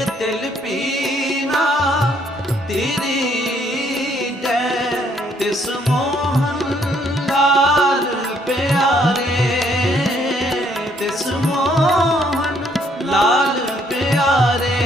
ਇੱਕ ਤਿਲ ਪੀਨਾ ਤੇਰੀ ਜੈ ਲਾਲ ਪਿਆਰੇ ਲਾਲ ਪਿਆਰੇ,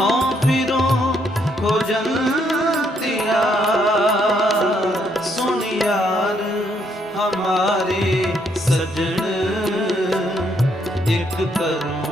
ਹਉ ਫਿਰੋ ਖੋਜਨ ਤਿਆ ਸੁਣ ਯਾਰ ਹਮਾਰੇ ਸਜਣ, ਇੱਕ ਕਰੋ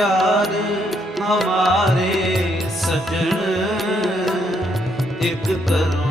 ਸੁਣ ਯਾਰ ਹਮਾਰੇ ਸਜਣ ਇੱਕ ਕਰੂੰ